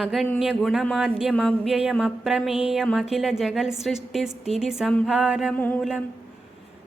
अगण्यगुणमाद्यमव्ययमप्रमेयमखिलजगत्सृष्टिस्थितिसंहारमूलं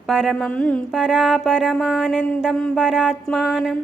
परमं परापरमानन्दं परात्मानं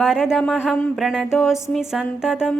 वरदमहं प्रणतोऽस्मि सन्ततं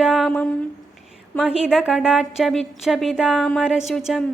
रामं महिदकडाक्षभिक्षपितामरशुचं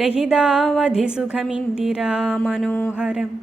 रहिदावधिसुखमिन्दिरामनोहरम्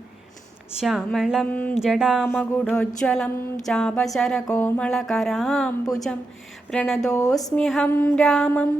श्यामलं जडामकुडोज्ज्वलं चापशरकोमलकराम्बुजं प्रणतोऽस्म्यहं रामं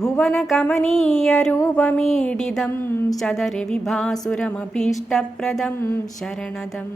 भुवनकमनीयरूपमीडिदं शतरविभासुरमभीष्टप्रदं शरणदम्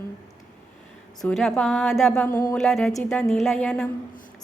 सुरपादपमूलरचितनिलयनं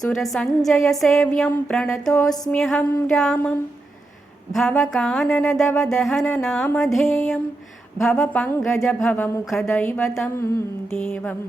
सुरसञ्जयसेव्यं प्रणतोऽस्म्यहं रामं भवकाननदवदहननामधेयं भवपङ्कजभवमुखदैवतं देवं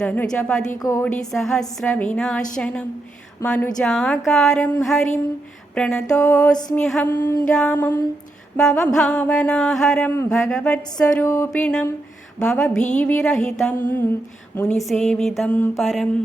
धनुजपदिकोटिसहस्रविनाशनं मनुजाकारं हरिं प्रणतोऽस्म्यहं रामं भवभावनाहरं भगवत्स्वरूपिणं भवभीविरहितं मुनिसेवितं परम्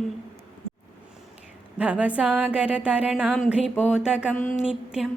भवसागरतरणां घ्रिपोतकं नित्यं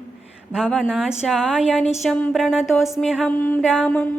भवनाशाय निशं प्रणतोऽस्म्यहं रामं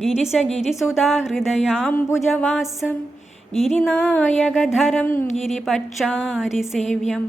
गिरिशगिरिसुधाहृदयाम्बुजवासं गिरिनायकधरं गिरिपक्षारिसेव्यं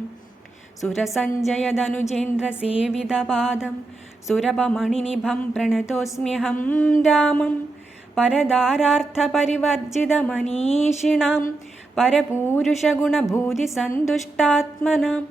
सुरसञ्जयदनुजेन्द्रसेवितपादं सुरभमणिनिभं प्रणतोऽस्म्यहं रामं परदारार्थपरिवर्जितमनीषिणां परपूरुषगुणभूतिसन्तुष्टात्मनां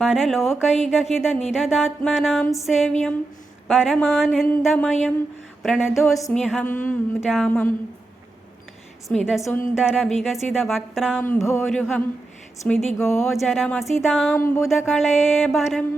परलोकैकहितनिरदात्मनां सेव्यं परमानन्दमयं प्रणतोऽस्म्यहं रामं स्मितसुन्दरविकसितवक्त्राम्भोरुहं स्मितिगोचरमसिताम्बुदकळेबरं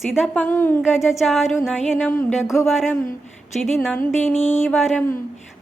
सितपङ्कजचारुनयनं रघुवरं क्षितिनन्दिनीवरं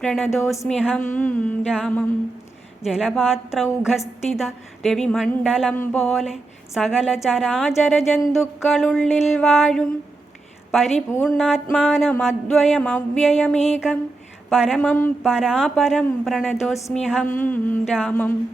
प्रणतोऽस्म्यहं रामं ജലപാത്രൗഘസ്ഥിത രവിമണ്ഡലം പോലെ സകല ചരാചര ജന്തുക്കളുള്ളിൽ വാഴും പരിപൂർണാത്മാനമദ്വയമവ്യയമേകം പരമം പരാപരം പ്രണതോസ്മ്യഹം രാമം.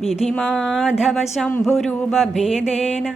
വിധിമാധവ ശംഭുരൂപഭേദേന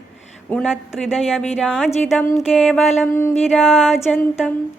ഗുണത്രിതയ വിരാജിതം കേവലം വിരാജന്തം.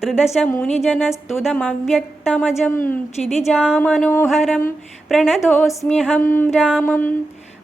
त्रिदशमुनिजनस्तुतमव्यक्तमजं क्षितिजामनोहरं प्रणतोऽस्म्यहं रामं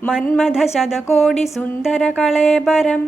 मन्मथशतकोटिसुन्दरकळेबरं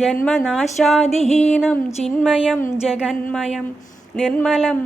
जन्मनाशादिहीनं चिन्मयं जगन्मयं निर्मलं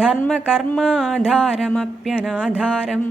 धर्मकर्माधारमप्यनाधारं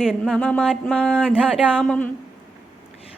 निर्मममात्माधरामं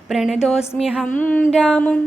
പ്രണതോസ്മ്യഹം രാമം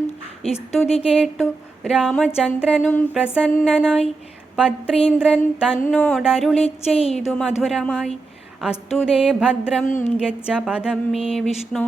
സ്തുതി കേട്ടു രാമചന്ദ്രനും പ്രസന്നനായി പത്രീന്ദ്രൻ തന്നോടരുളി ചെയ്തു മധുരമായി. അസ്തുതേ ഭദ്രം ഗച്ച പദം മേ വിഷ്ണോ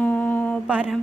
പരം.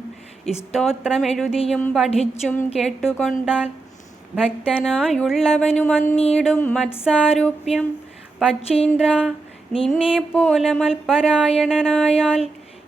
സ്തോത്രമെഴുതിയും പഠിച്ചും കേട്ടുകൊണ്ടാൽ ഭക്തനായുള്ളവനു വന്നിടും മത്സാരൂപ്യം. പക്ഷീന്ദ്ര നിന്നെപ്പോലെ മൽപരായണനായാൽ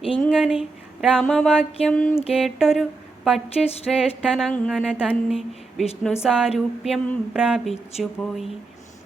ഇങ്ങനെ രാമവാക്യം കേട്ടൊരു പക്ഷിശ്രേഷ്ഠനങ്ങനെ തന്നെ വിഷ്ണു സാരൂപ്യം പ്രാപിച്ചുപോയി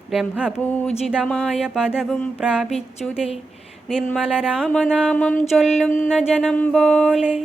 ബ്രഹ്മപൂജിതമായ പദവും പ്രാപിച്ചുതേ. നിർമ്മല രാമനാമം ചൊല്ലുന്ന ജനം പോലെ